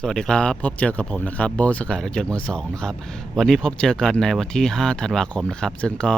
สวัสดีครับ พบเจอกับผมนะครับโบสกายรถยนต์มือสองนะครับวันนี้พบเจอกันในวันที่ 5 ธันวาคมนะครับ ซึ่งก็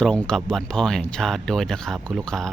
ตรงกับวันพ่อแห่งชาติด้วยนะครับคุณลูกค้า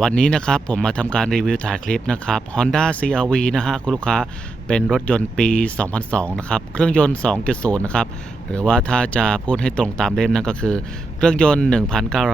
วันนี้นะครับผมมาทำการรีวิวถ่ายคลิปนะครับ Honda CRV นะฮะคุณลูกค้าเป็นรถยนต์ปี 2002 นะครับ เครื่องยนต์ 2.0 นะครับ หรือว่าถ้าจะพูดให้ตรงตามเล่มนั่นก็คือ เครื่องยนต์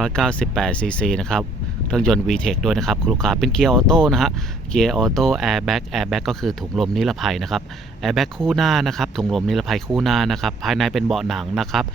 1,998 ซีซีนะครับ เครื่องยนต์ VTEC ด้วยนะครับคุณลูกค้าเป็นเกียร์ออโต้นะฮะเกียร์ออโต้แอร์แบ็กแอร์แบ็กก็คือถุงลมนิรภัยนะครับแอร์แบ็กคู่หน้านะครับถุงลมนิรภัยคู่หน้านะครับภายในเป็นเบาะหนังนะครับ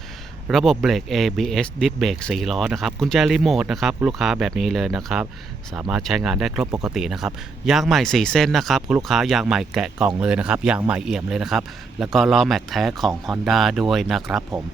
ระบบเบรก ABS ดิสเบรก4ล้อนะครับกุญแจรีโมทนะครับลูกค้าแบบนี้เลยนะครับสามารถใช้งานได้ครบปกตินะครับยางใหม่ 4 เส้นนะครับคุณลูกค้ายางใหม่แกะกล่องเลยนะครับยางใหม่เอี่ยมเลยนะครับแล้วก็ล้อแม็กแท้ของ Honda ด้วยนะครับผม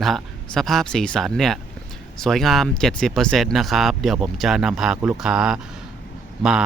นะฮะสภาพสีสันเนี่ย สวยงาม 70%นะครับ เดี๋ยวผมจะนำพาคุณลูกค้ามา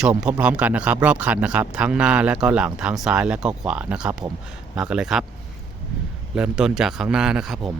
ชมพร้อมๆกันนะครับ รอบคันนะครับ ทั้งหน้าและก็หลังทั้งซ้ายและก็ขวานะครับผมมากันเลยครับ เริ่มต้นจากข้างหน้านะครับผม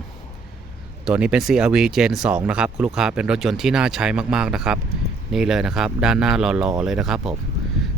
ตัวนี้เป็น CRV Gen 2 นะครับ คุณลูกค้าเป็นรถยนต์ที่น่าใช้มากๆนะครับ นี่เลยนะครับ ด้านหน้าหล่อๆเลยนะครับผม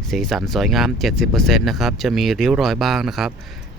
สีสันสวยงาม 70%นะครับ จะมีริ้วรอยบ้างนะครับ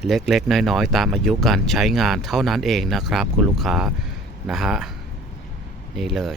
เล็กๆ น้อยๆ ตามอายุการใช้งานเท่านั้นเองนะครับ คุณลูกค้า นะฮะนี่เลย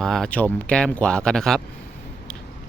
มาชมแก้มขวากันนะครับ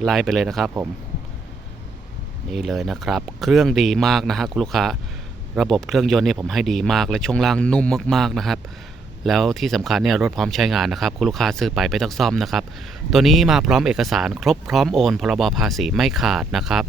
ไล่ไปเลยนะครับผม นี่เลยนะครับ เครื่องดีมากนะฮะคุณลูกค้าระบบเครื่องยนต์เนี่ยผมให้ดีมากและช่วงล่างนุ่มมากๆนะครับ แล้วที่สำคัญเนี่ยรถพร้อมใช้งานนะครับ คุณลูกค้าซื้อไปไม่ต้องซ่อมนะครับ ตัวนี้มาพร้อมเอกสารครบพร้อมโอนพรบภาษีไม่ขาดนะครับ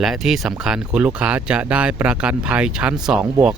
และที่สำคัญคุณลูกค้าจะได้ประกันภัยชั้น 2 บวก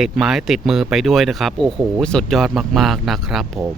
ติดไม้ติดมือไปด้วยนะครับ โอ้โห สุดยอดมากๆนะครับผม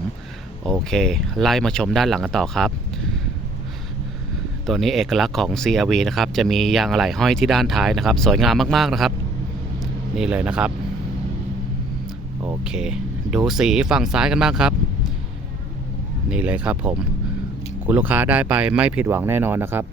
โอเค ไล่มาชมด้านหลังกันต่อครับ ตัวนี้เอกลักษณ์ของ CRV นะครับ จะมียางอะไหล่ห้อยที่ด้านท้ายนะครับ สวยงามมากๆนะครับ นี่เลยนะครับ โอเค ดูสีฝั่งซ้ายกันบ้างครับ นี่เลยครับผม คุณลูกค้าได้ไปไม่ผิดหวังแน่นอนนะครับ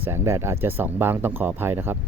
แสงแดดอาจจะส่องบางต้องขออภัยนะครับ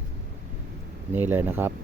นี่เลยนะครับ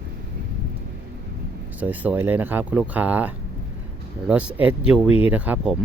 สวย ๆ เลยนะครับ คุณลูกค้ารถ SUV นะครับผม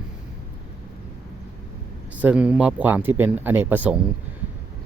ซึ่งมอบความที่เป็นอเนกประสงค์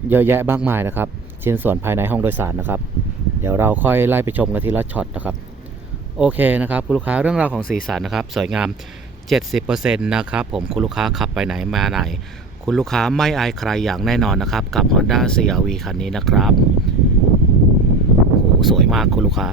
เยอะแยะมากมายนะครับ ชิ้นส่วนภายในห้องโดยสารนะครับ เดี๋ยวเราค่อยไล่ไปชมกันทีละช็อตนะครับ โอเคนะครับคุณลูกค้าเรื่องราวของสีสันนะครับ สวยงาม 70%นะครับผมคุณลูกค้าขับไปไหนมาไหน คุณลูกค้าไม่อายใครอย่างแน่นอนนะครับ กับ Honda CRV คันนี้นะครับโอ้โหสวยมากคุณลูกค้า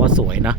ว่าสวยนะ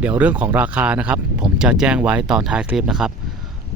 เดี๋ยวเรื่องของราคานะครับ ผมจะแจ้งไว้ตอนท้ายคลิปนะครับ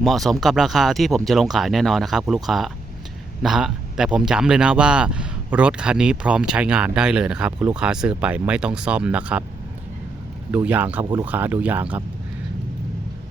เหมาะสมกับราคาที่ผมจะลงขายแน่นอนนะครับคุณลูกค้านะฮะแต่ผมย้ำเลยนะว่ารถคันนี้พร้อมใช้งานได้เลยนะครับ คุณลูกค้าซื้อไปไม่ต้องซ่อมนะครับ ดูยางครับคุณลูกค้าดูยางครับ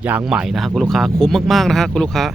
ยางใหม่นะฮะคุณลูกค้าคุ้มมากๆนะฮะคุณลูกค้า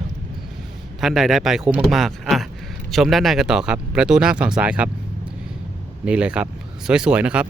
ท่านใดได้ไปคุ้มมากๆอะชมด้านในกันต่อครับ ประตูหน้าฝั่งซ้ายครับ นี่เลยครับ สวยๆนะครับ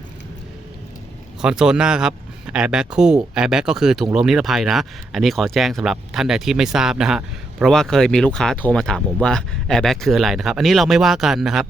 คอนโซลหน้าครับแอร์แบ็กคู่แอร์แบ็กก็คือถุงลมนิรภัยนะ อันนี้ขอแจ้งสำหรับท่านใดที่ไม่ทราบนะฮะเพราะว่าเคยมีลูกค้าโทรมาถามผมว่าแอร์แบ็กคืออะไรนะครับ อันนี้เราไม่ว่ากันนะครับ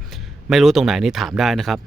ไม่รู้ตรงไหนนี่ถามได้นะครับ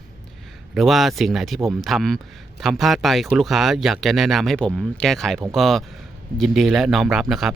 หรือว่าสิ่งไหนที่ผมทำทำพลาดไปคุณลูกค้าอยากจะแนะนำให้ผมแก้ไขผมก็ยินดีและน้อมรับนะครับ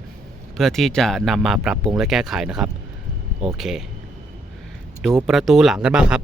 เพื่อที่จะนำมาปรับปรุงและแก้ไขนะครับ โอเค ดูประตูหลังกันบ้างครับ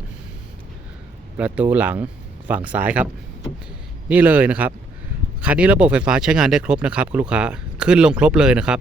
ประตูหลังฝั่งซ้ายครับ นี่เลยนะครับคันนี้ระบบไฟฟ้าใช้งานได้ครบนะครับคุณลูกค้าขึ้นลงครบเลยนะครับ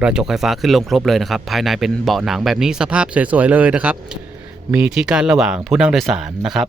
กระจกไฟฟ้าขึ้นลงครบเลยนะครับ ภายในเป็นเบาะหนังแบบนี้สภาพสวยๆเลยนะครับ มีที่กั้นระหว่างผู้นั่งโดยสารนะครับ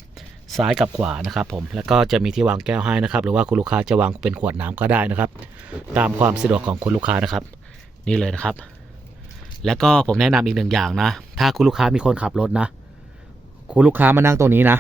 ซ้ายกับขวานะครับผมแล้วก็จะมีที่วางแก้วให้นะครับ หรือว่าคุณลูกค้าจะวางเป็นขวดน้ำก็ได้นะครับ ตามความสะดวกของคุณลูกค้านะครับ นี่เลยนะครับ แล้วก็ผมแนะนำอีกหนึ่งอย่างนะ ถ้าคุณลูกค้ามีคนขับรถนะ คุณลูกค้ามานั่งตรงนี้นะ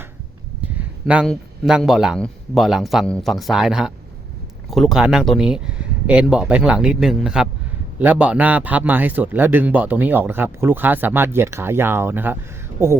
นั่งนั่งเบาะหลังเบาะหลังฝั่งฝั่งซ้ายนะฮะคุณลูกค้านั่งตรงนี้ เอ็นเบาะไปข้างหลังนิดนึงนะครับ แล้วเบาะหน้าพับมาให้สุด แล้วดึงเบาะตรงนี้ออกนะครับ คุณลูกค้าสามารถเหยียดขายาวนะครับโอ้โห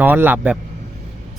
นอนหลับแบบ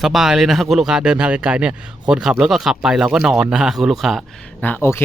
สบายเลยนะฮะคุณลูกค้าเดินทางไกลๆเนี่ยคนขับรถก็ขับไปเราก็นอนนะฮะคุณลูกค้านะโอเค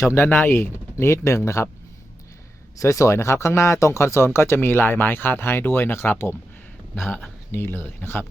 ชมด้านหน้าอีกนิดหนึ่งนะครับ สวยๆนะครับ ข้างหน้าตรงคอนโซลก็จะมีลายไม้คาดให้ด้วยนะครับผมนะฮะนี่เลยนะครับ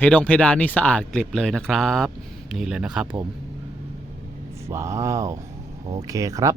เพดงเพดานนี่สะอาดกริบเลยนะครับ นี่เลยนะครับผม ว้าว โอเคครับ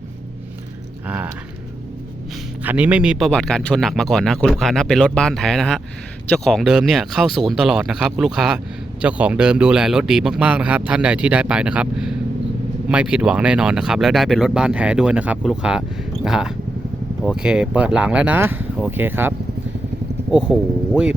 อ่าคันนี้ไม่มีประวัติการชนหนักมาก่อนนะคุณลูกค้านะเป็นรถบ้านแท้นะฮะเจ้าของเดิมเนี่ยเข้าศูนย์ตลอดนะครับคุณลูกค้าเจ้าของเดิมดูแลรถดีมากๆนะครับ ท่านใดที่ได้ไปนะครับ ไม่ผิดหวังแน่นอนนะครับ แล้วได้เป็นรถบ้านแท้ด้วยนะครับคุณลูกค้านะฮะโอเค เปิดหลังแล้วนะ โอเคครับ โอ้โห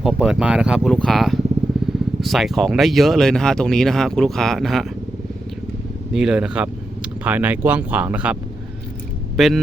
พอเปิดมานะครับคุณลูกค้า ใส่ของได้เยอะเลยนะฮะตรงนี้นะฮะคุณลูกค้านะฮะนี่เลยนะครับ ภายในกว้างขวางนะครับ เป็น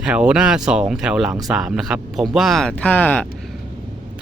แถวหน้า 2 แถวหลัง 3 นะครับ ผมว่าถ้า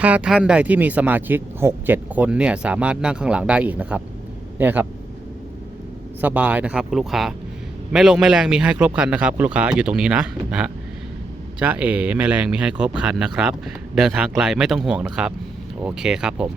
ถ้าท่านใดที่มีสมาชิก 6-7 คนเนี่ยสามารถนั่งข้างหลังได้อีกนะครับเนี่ยครับ สบายนะครับคุณลูกค้าไม่ลงไม่แรงมีให้ครบคันนะครับคุณลูกค้าอยู่ตรงนี้นะนะฮะจ้าเอ๋แม่แรงมีให้ครบคันนะครับ เดินทางไกลไม่ต้องห่วงนะครับ โอเคครับผม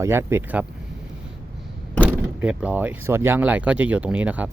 ออนุญาตปิดครับ เรียบร้อย ส่วนยางอะไหล่ก็จะอยู่ตรงนี้นะครับ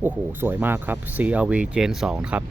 โอ้โห สวยมากครับ CRV Gen 2 ครับ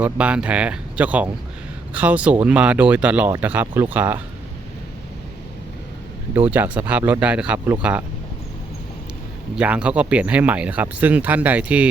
รถบ้านแท้ เจ้าของเข้าศูนย์มาโดยตลอดนะครับคุณลูกค้า ดูจากสภาพรถได้นะครับคุณลูกค้ายางเขาก็เปลี่ยนให้ใหม่นะครับ ซึ่งท่านใดที่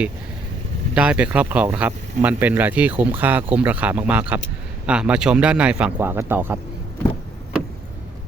ได้ไปครอบครองนะครับ มันเป็นอะไรที่คุ้มค่าคุ้มราคามากๆครับ อะ มาชมด้านในฝั่งขวากันต่อครับ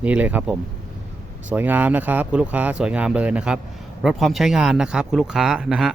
นี่เลยครับผม สวยงามนะครับ คุณลูกค้าสวยงามเลยนะครับ รถพร้อมใช้งานนะครับ คุณลูกค้านะฮะ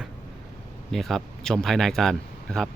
นี่ครับชมภายในกันนะครับ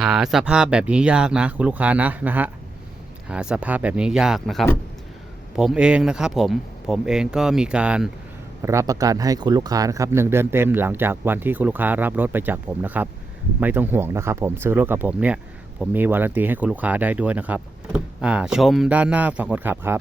หาสภาพแบบนี้ยากนะ คุณลูกค้านะนะฮะหาสภาพแบบนี้ยากนะครับ ผมเองนะครับผมผมเองก็มีการรับประกันให้คุณลูกค้านะครับหนึ่งเดือนเต็มหลังจากวันที่คุณลูกค้ารับรถไปจากผมนะครับ ไม่ต้องห่วงนะครับ ผมซื้อรถกับผมเนี่ย ผมมีวารันตีให้คุณลูกค้าได้ด้วยนะครับ อ่าชมด้านหน้าฝั่งคนขับครับ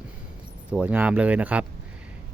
สวยงามเลยนะครับ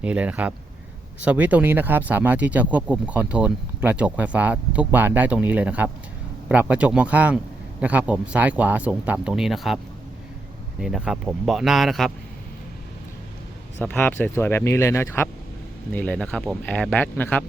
นี่เลยนะครับสวิตตรงนี้นะครับสามารถที่จะควบคุมคอนโทรลกระจกไฟฟ้าทุกบานได้ตรงนี้เลยนะครับ ปรับกระจกมองข้างนะครับ ผมซ้ายขวาสูงต่ำตรงนี้นะครับนี่นะครับผมเบาะหน้านะครับ สภาพสวยๆแบบนี้เลยนะครับ นี่เลยนะครับผมแอร์แบ็กนะครับ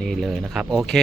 นี่เลยนะครับโอเค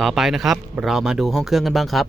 ต่อไปนะครับ เรามาดูห้องเครื่องกันบ้างครับ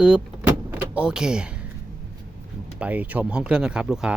อึบโอเค ไปชมห้องเครื่องกันครับลูกค้า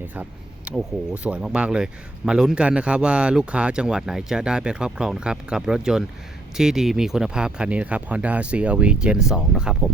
นี่ครับโอ้โห สวยมาก ๆ เลย มาลุ้นกันนะครับว่าลูกค้าจังหวัดไหนจะได้ไปครอบครองนะครับ กับรถยนต์ที่ดีมีคุณภาพคันนี้นะครับ Honda CRV Gen 2 นะครับผม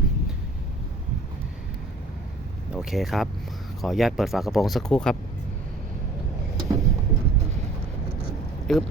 โอเคครับ ขออนุญาตเปิดฝากระโปรงสักครู่ครับอึ๊บ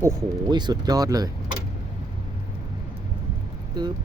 โอ้โห สุดยอดเลยอึ๊บ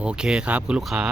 โอเคครับคุณลูกค้า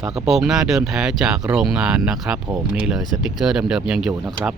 ฝากระโปรงหน้าเดิมแท้จากโรงงานนะครับผมนี่เลยสติกเกอร์เดิมๆยังอยู่นะครับ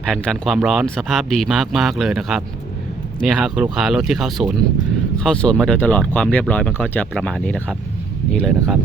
แผ่นกันความร้อนสภาพดีมากๆเลยนะครับนี่ฮะคุณลูกค้ารถที่เข้าศูนย์เข้าศูนย์มาโดยตลอดความเรียบร้อยมันก็จะประมาณนี้นะครับ นี่เลยนะครับ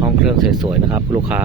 ห้องเครื่องสวยๆนะครับคุณลูกค้า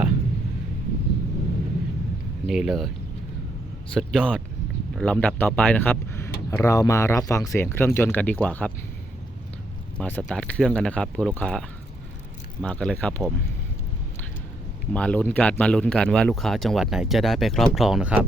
นี่เลย สุดยอดลำดับต่อไปนะครับ เรามารับฟังเสียงเครื่องยนต์กันดีกว่าครับ มาสตาร์ทเครื่องกันนะครับผู้ลูกค้ามากันเลยครับผม มาลุ้นกันมาลุ้นกันว่าลูกค้าจังหวัดไหนจะได้ไปครอบครองนะครับ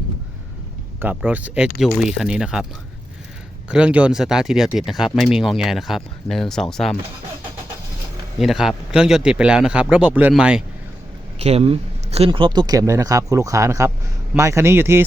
กับรถ SUV คันนี้นะครับ เครื่องยนต์สตาร์ททีเดียวติดนะครับ ไม่มีงองแงนะครับหนึ่งสองสามนี่นะครับ เครื่องยนต์ติดไปแล้วนะครับ ระบบเรือนไม้เข็มขึ้นครบทุกเข็มเลยนะครับ คุณลูกค้านะครับไม้คันนี้อยู่ที่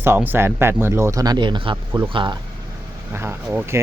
280,000 โลเท่านั้นเองนะครับ คุณลูกค้านะฮะโอเค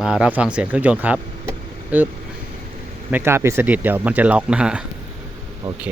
มารับฟังเสียงเครื่องยนต์ครับอึบไม่กล้าปิดสนิทเดี๋ยวมันจะล็อกนะฮะ โอเค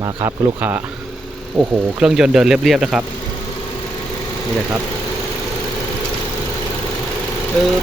มาครับคุณลูกค้า โอ้โห เครื่องยนต์เดินเรียบๆนะครับ นี่เลยครับอึบ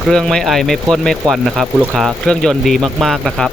เครื่องไม่ไอไม่พ่นไม่ควันนะครับคุณลูกค้า เครื่องยนต์ดีมากๆนะครับ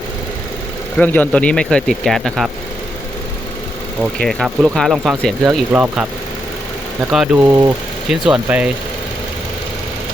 เครื่องยนต์ตัวนี้ไม่เคยติดแก๊สนะครับ โอเคครับคุณลูกค้าลองฟังเสียงเครื่องอีกรอบครับ แล้วก็ดูชิ้นส่วนไป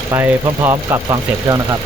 ไปพร้อมๆ กับฟังเสียงเครื่องนะครับ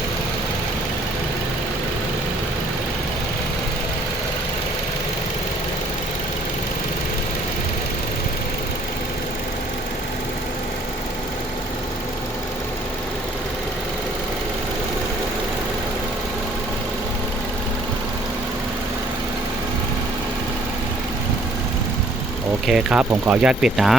โอเคครับ ผมขออนุญาตปิดนะ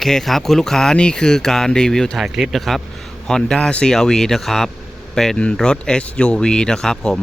เคครับ คุณลูกค้านี่คือการรีวิวถ่ายคลิปนะครับ Honda CRV นะครับ เป็นรถ SUV นะครับผม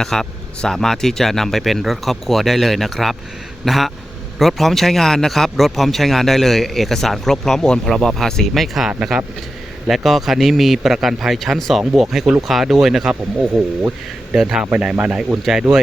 นะครับสามารถที่จะนำไปเป็นรถครอบครัวได้เลยนะครับนะฮะรถพร้อมใช้งานนะครับ รถพร้อมใช้งานได้เลย เอกสารครบพร้อมโอนพรบภาษีไม่ขาดนะครับ และก็คันนี้มีประกันภัยชั้น 2 บวกให้คุณลูกค้าด้วยนะครับ ผมโอ้โหเดินทางไปไหนมาไหนอุ่นใจด้วย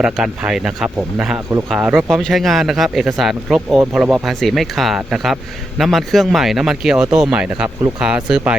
ประกันภัยนะครับผมนะฮะคุณลูกค้ารถพร้อมใช้งานนะครับ เอกสารครบโอนพรบภาษีไม่ขาดนะครับน้ำมันเครื่องใหม่น้ำมันเกียร์ออโต้ใหม่นะครับคุณลูกค้าซื้อไป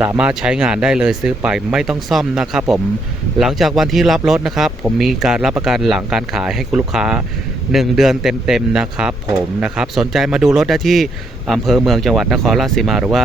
สามารถใช้งานได้เลยซื้อไปไม่ต้องซ่อมนะครับผมหลังจากวันที่รับรถนะครับผมมีการรับประกันหลังการขายให้คุณลูกค้า 1 เดือนเต็มๆนะครับผมนะครับสนใจมาดูรถได้ที่อำเภอเมืองจังหวัดนครราชสีมาหรือว่า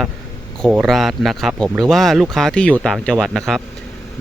โคราชนะครับผมหรือว่าลูกค้าที่อยู่ต่างจังหวัดนะครับ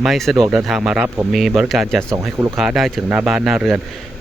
ไม่สะดวกเดินทางมารับ ผมมีบริการจัดส่งให้คุณลูกค้าได้ถึงหน้าบ้านหน้าเรือน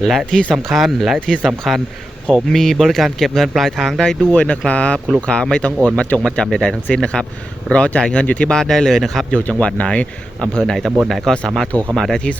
และที่สำคัญและที่สำคัญ ผมมีบริการเก็บเงินปลายทางได้ด้วยนะครับ คุณลูกค้าไม่ต้องโอนมาจงมาจำใดๆทั้งสิ้นนะครับรอจ่ายเงินอยู่ที่บ้านได้เลยนะครับอยู่จังหวัดไหนอำเภอไหนตำบลไหนก็สามารถโทรเข้ามาได้ที่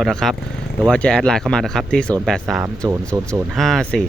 0855754369 นะครับหรือว่าจะแอดไลน์เข้ามานะครับที่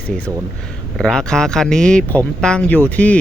0830005440 ราคาคันนี้ผมตั้งอยู่ที่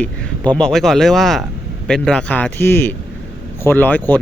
ผมบอกไว้ก่อนเลยว่า เป็นราคาที่ คนร้อยคน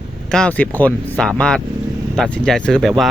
90 คนสามารถตัดสินใจซื้อแบบว่า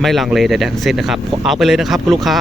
ไม่ลังเลใดๆทั้งสิ้นนะครับ เอาไปเลยนะครับ คุณลูกค้า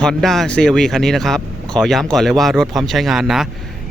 Honda CRV คันนี้นะครับ ขอย้ำก่อนเลยว่ารถพร้อมใช้งานนะ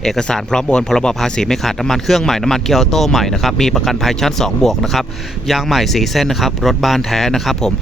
เอกสารพร้อมโอนพรบภาษีไม่ขาดน้ำมันเครื่องใหม่ น้ำมันเกียร์ออโต้ใหม่นะครับ มีประกันภัยชั้น 2 บวกนะครับ ยางใหม่สีเส้นนะครับ รถบ้านแท้นะครับผม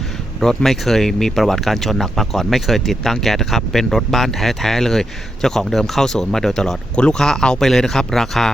รถไม่เคยมีประวัติการชนหนักมาก่อน ไม่เคยติดตั้งแก๊สนะครับ เป็นรถบ้านแท้ ๆ เลย เจ้าของเดิมเข้าศูนย์มาโดยตลอด คุณลูกค้าเอาไปเลยนะครับ ราคา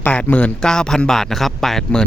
89,000 บาทนะครับ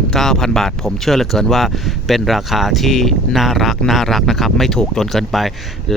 89,000 บาท ผมเชื่อเหลือเกินว่าเป็นราคาที่น่ารักน่ารักนะครับ ไม่ถูกจนเกินไป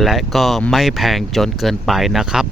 และก็ไม่แพงจนเกินไปนะครับ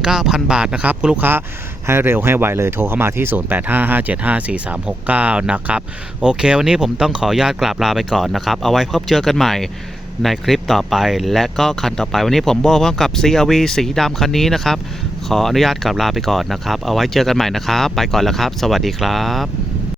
89,000 บาทนะครับคุณลูกค้าให้เร็วให้ไวเลยโทรเข้ามาที่ 0855754369 นะครับ โอเค วันนี้ผมต้องขออนุญาตกราบลาไปก่อนนะครับ เอาไว้พบเจอกันใหม่ ในคลิปต่อไปและก็คันต่อไปวันนี้ผมโบพร้อมกับ CRV สีดำคันนี้นะครับ ขออนุญาตกลับลาไปก่อนนะครับ เอาไว้เจอกันใหม่นะครับ ไปก่อนแล้วครับ สวัสดีครับ